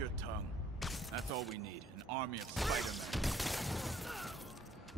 your tongue. That's all we need. An army of Spider-Man.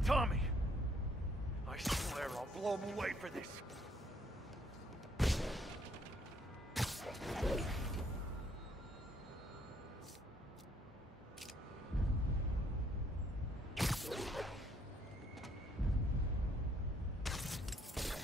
Tommy! I swear I'll blow him away for this.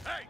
Hey!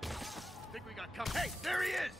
Think we got company? Hey, there he is!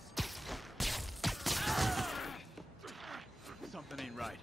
Something ain't right.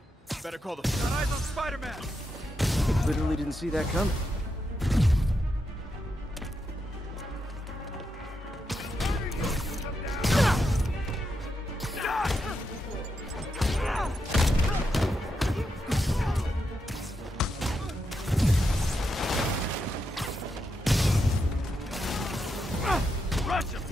Better call the... Got eyes on Spider-Man! Literally didn't see that coming.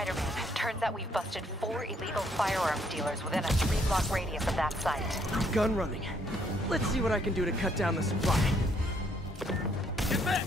Spider-Man, turns out we've busted four illegal firearms dealers within a three-block radius of that site. Gun running. Let's see what I can do to cut down the supply. Get back!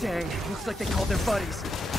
Dang, looks like they called their buddies.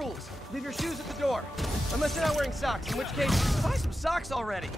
Rules. Leave your shoes at the door. Unless you're not wearing socks, in which case, buy some socks already.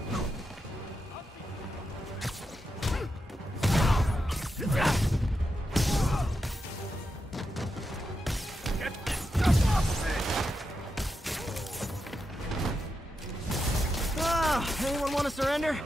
Ah, anyone want to surrender?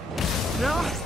No?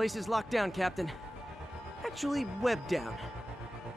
Place is locked down, Captain. Actually, webbed down.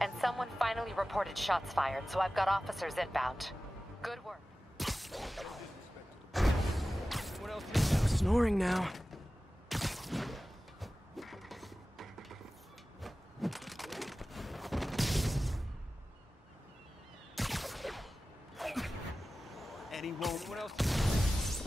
And someone finally reported shots fired, so I've got officers inbound. Good work. Snoring now. And he won't. Else?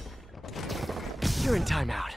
You're in timeout.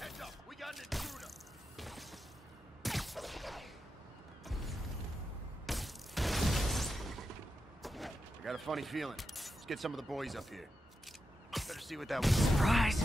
Heads up, we got an intruder. I got a funny feeling. Let's get some of the boys up here. Better see what that was. Surprise!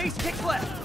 Face kicks left.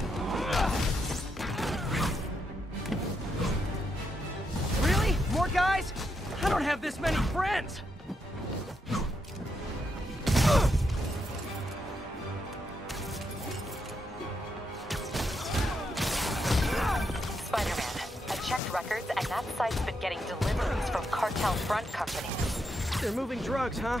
They're moving drugs, huh?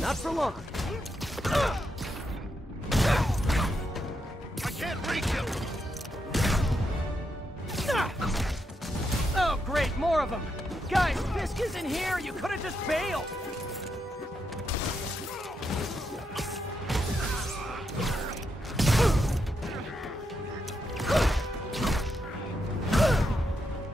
Not for long.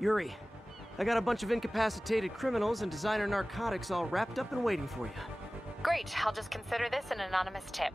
Yuri, I got a bunch of incapacitated criminals and designer narcotics all wrapped up and waiting for you. Great, I'll just consider this an anonymous tip.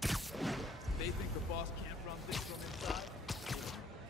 They think the boss can't run things from inside?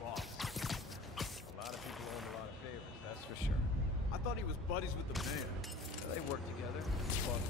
Boss. A lot of people own a lot of favors, that's for sure. I thought he was buddies with the mayor. They work together. Well,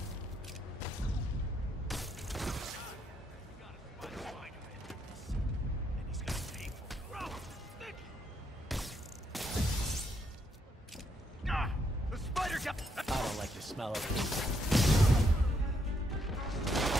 smell of this.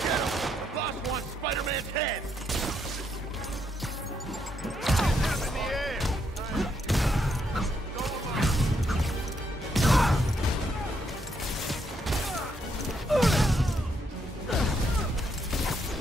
Get him! The boss wants Spider-Man's head! Up in the air!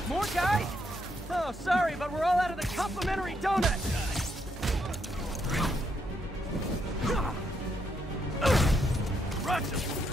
More guys? Oh, sorry, but we're all out of the complimentary donut. Rush him!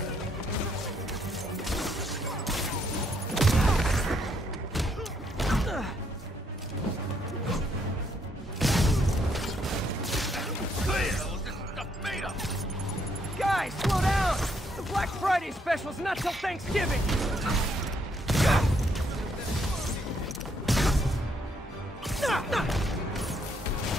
Thanksgiving!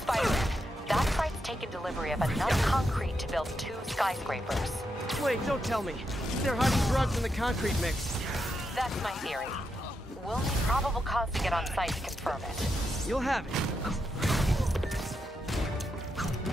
Spider-Man, that site's taken delivery of enough concrete to build two skyscrapers. Wait, don't tell me. They're hiding drugs in the concrete mix. That's my theory. We'll need probable cause to get on site to confirm it. You'll have it.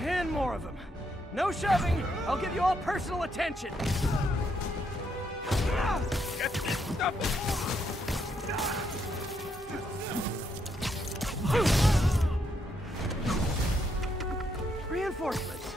And more of them. No shoving! I'll give you all personal attention! Reinforcements.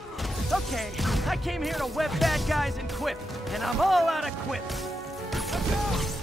Okay, I came here to web bad guys and quip, and I'm all out of quips.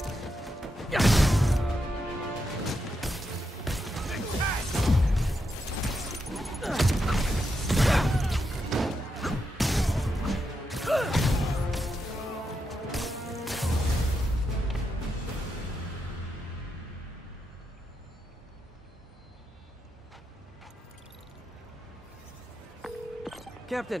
Captain,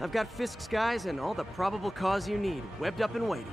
I've got Fisk's guys and all the probable cause you need, webbed up and waiting.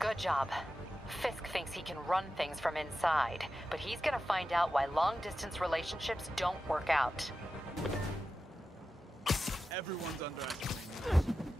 Good job. Fisk thinks he can run things from inside, but he's gonna find out why long-distance relationships don't work out. Everyone's underestimating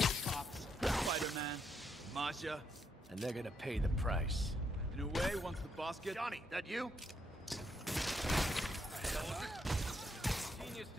us. Cops, Spider-Man, Masha. And they're gonna pay the price. In a way, once the boss gets... Johnny, that you?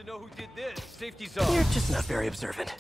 to know who did this. Safety's up. You're just not very observant.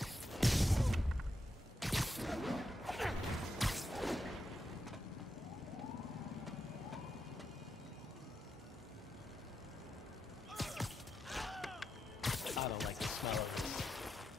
I don't like the smell of this.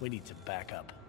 We need to back up.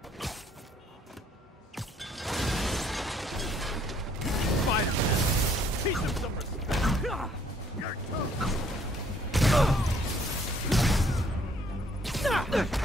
Spider-Man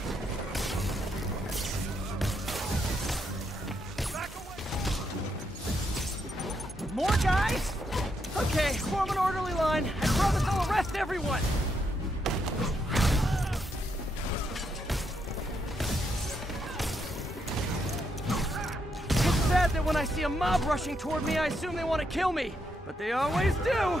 mob rushing toward me, I assume they want to kill me. But they always do.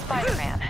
Spider-Man.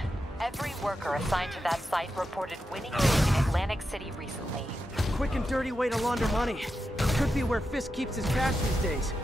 Every worker assigned to that site reported winning in Atlantic City recently. Quick and dirty way to launder money. Could be where Fisk keeps his cash these days.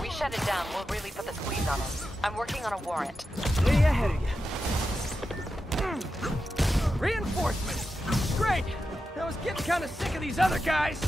We shut it down, we'll really put the squeeze on him. I'm working on a warrant. Way ahead of you. Reinforcements! Great! I was getting kind of sick of these other guys.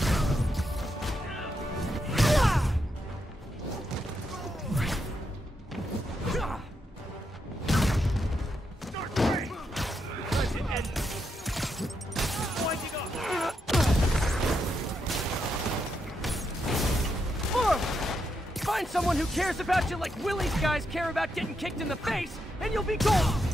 Find someone who cares about you like Willie's guys care about getting kicked in the face, and you'll be gold!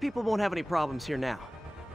People won't have any problems here now.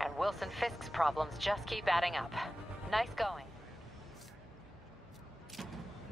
And Wilson Fisk's problems just keep adding up. Nice going.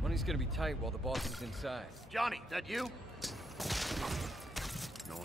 Money's gonna be tight while the boss is inside. Johnny, that you? No.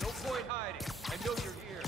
No point hiding. I know you're here.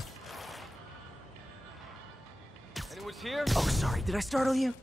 Anyone's here? Oh, sorry, did I startle you?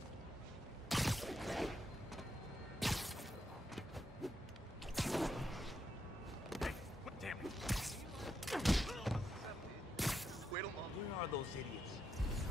Are those idiots?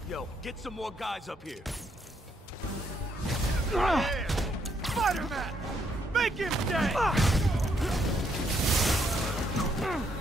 Yo, get some more guys up here. Spider-Man! Make him stay! Latecomers!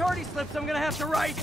Tardy slips I'm gonna have to write!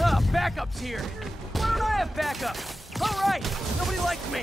Ah, backup's here! Why don't I have backup? Alright, nobody likes me!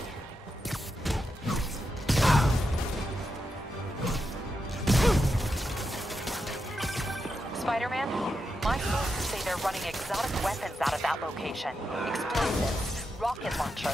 Spider-Man, my sources say they're running exotic weapons out of that location. Explosives, rocket launchers.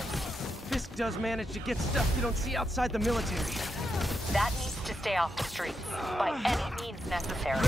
Fisk does manage to get stuff you don't see outside the military. That needs to stay off the streets, by any means necessary.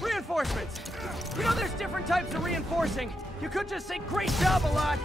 Reinforcements! You know there's different types of reinforcing. You could just say great job a lot.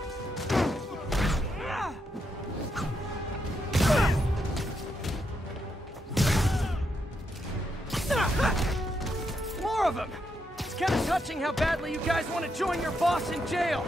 Of them! It's kind of touching how badly you guys want to join your boss in jail.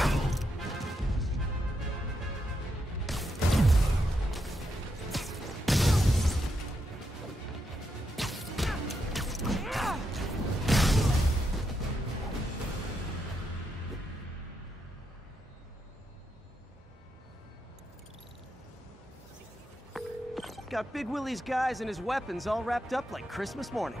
Got Big Willie's guys and his weapons all wrapped up like Christmas morning.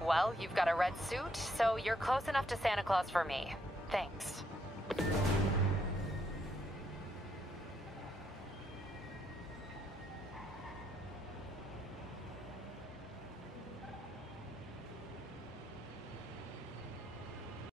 Well, you've got a red suit, so you're close enough to Santa Claus for me. Thanks.